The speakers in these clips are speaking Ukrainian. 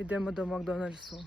Йдемо до Макдональдсу.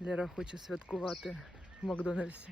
Лера хоче святкувати в Макдональдсі.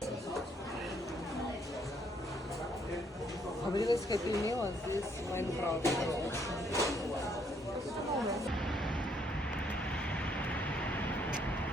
Говорили з Happy Meal, а здесь Майнкрафт.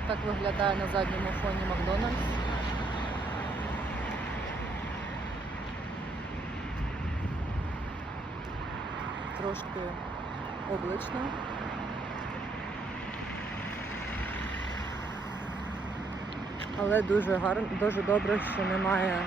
Так виглядає на задньому фоні Макдональдс. Трошки облачно. Але дуже гарно, дуже добре, що немає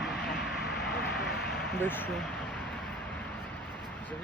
дощу.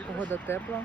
Погода тепла.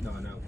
No, I know,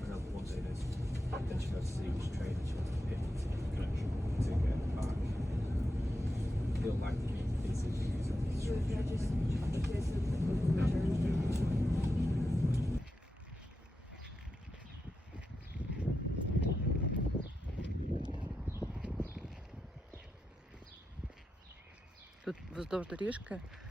Тут вздовж доріжки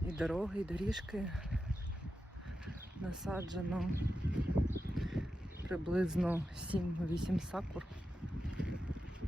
і дороги, і доріжки насаджено приблизно 7-8 сакур.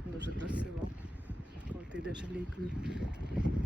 Дуже красиво. Коли ти йдеш лікою.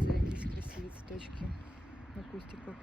це якісь красиві цвіточки на кустиках.